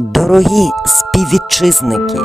Дорогі співвітчизники,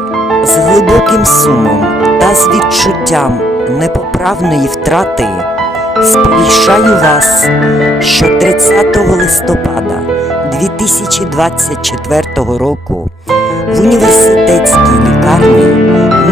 з глибоким сумом та з відчуттям непоправної втрати сповіщаю вас, що 30 листопада 2024 року в університетській лікарні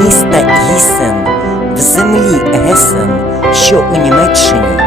міста Гісен в землі Гесен, що у Німеччині,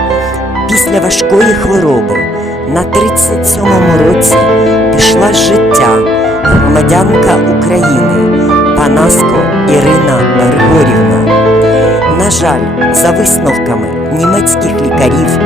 після важкої хвороби на 37-му році пішла з життя громадянка України Панаско Ірина Григорівна. На жаль, за висновками німецьких лікарів,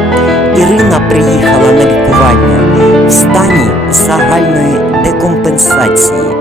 Ірина приїхала на лікування в стані загальної декомпенсації.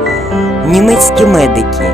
Німецькі медики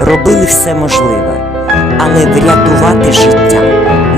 робили все можливе, але врятувати життя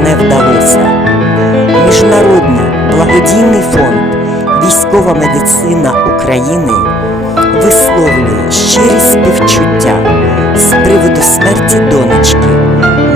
не вдалося. Міжнародний благодійний фонд Військова медицина України висловлює щирі співчуття з приводу смерті донечки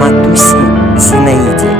матусі Зінаїді,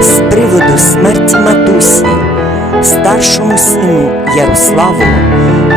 з приводу смерті матусі, старшому сину Ярославу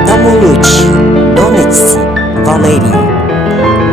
та молодшій донечці Валерії.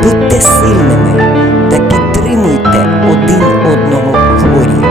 Будьте сильними та підтримуйте один одного в горі.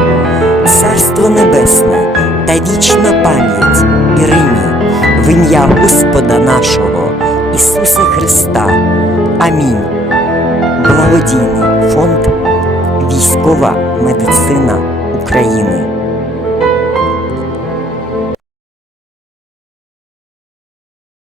Царство Небесне та вічна пам'ять Ірині в ім'я Господа нашого Ісуса Христа. Амінь. Благодійний фонд Військова медицина України.